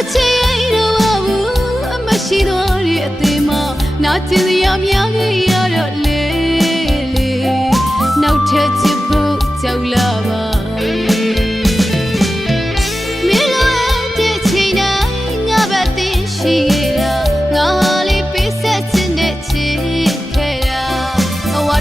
မချေတော့ဘူးအမရှိတော့ရအသေးမနာကျင်စရာများခဲ့ရတော့လေလေနောက်ထပ်ချစ်ဖို့ကြောက်လာပါ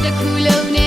တစ်ခုလုံးနဲ့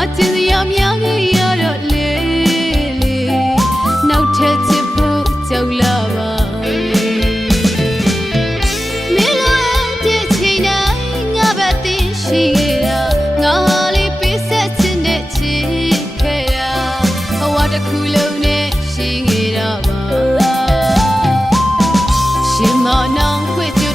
Zaten yam yam yam